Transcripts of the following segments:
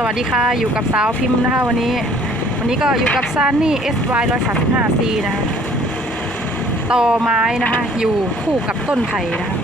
สวัสดีค่ะ อยู่กับสาวพิมพ์นะคะวันนี้ วันนี้ก็อยู่กับซานนี่ SY 135 C นะคะตอไม้นะคะ อยู่คู่กับต้นไผ่นะคะ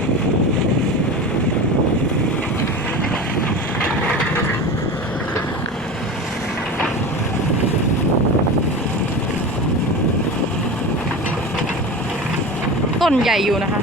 ต้นใหญ่อยู่นะคะ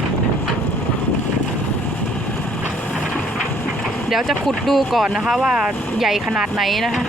เดี๋ยวจะขุดดูก่อนนะคะว่าใหญ่ขนาดไหนนะคะ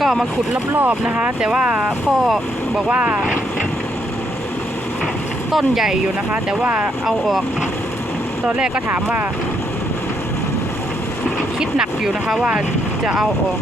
ก็มาขุดรอบๆนะคะ แต่ว่าพ่อบอกว่า ต้นใหญ่อยู่นะคะ แต่ว่าเอาออก ตอนแรกก็ถามว่า คิดหนักอยู่นะคะว่าจะเอาออก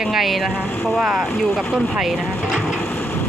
ยังไงนะคะ เพราะว่าอยู่กับต้นไผ่นะคะ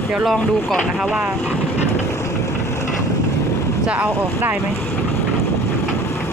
เดี๋ยวลองดูก่อนนะคะว่า จะเอาออกได้ไหม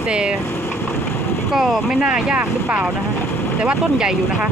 แต่ก็ไม่น่ายากหรือเปล่านะคะ แต่ว่าต้นใหญ่อยู่นะคะ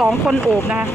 สองคนโอบนะคะ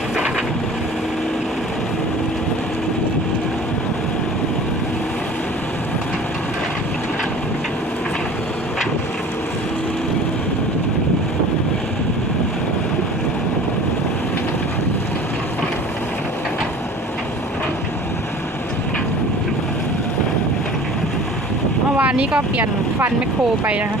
วานนี้ก็เปลี่ยนฟันแมคโครไปนะคะ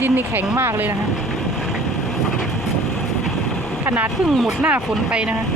ดินนี่แข็งมากเลยนะคะ ขนาดเพิ่งหมดหน้าฝนไปนะคะ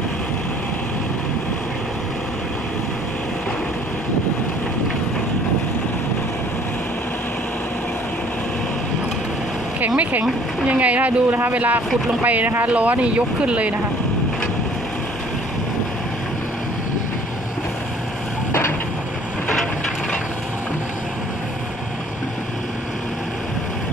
แข็งไม่แข็งยังไงนะคะดูนะคะ เวลาขุดลงไปนะคะล้อนี่ยกขึ้นเลยนะคะ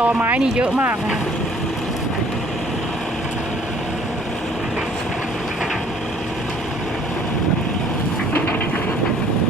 ตอไม้นี่เยอะมากนะคะ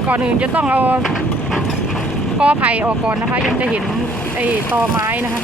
ก่อนอื่นจะต้องเอากอไผ่ออกก่อนนะคะ ยังจะเห็นไอ้ตอไม้นะคะ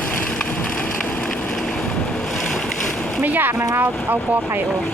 ไม่ยากนะคะเอาเอากอไผ่ออก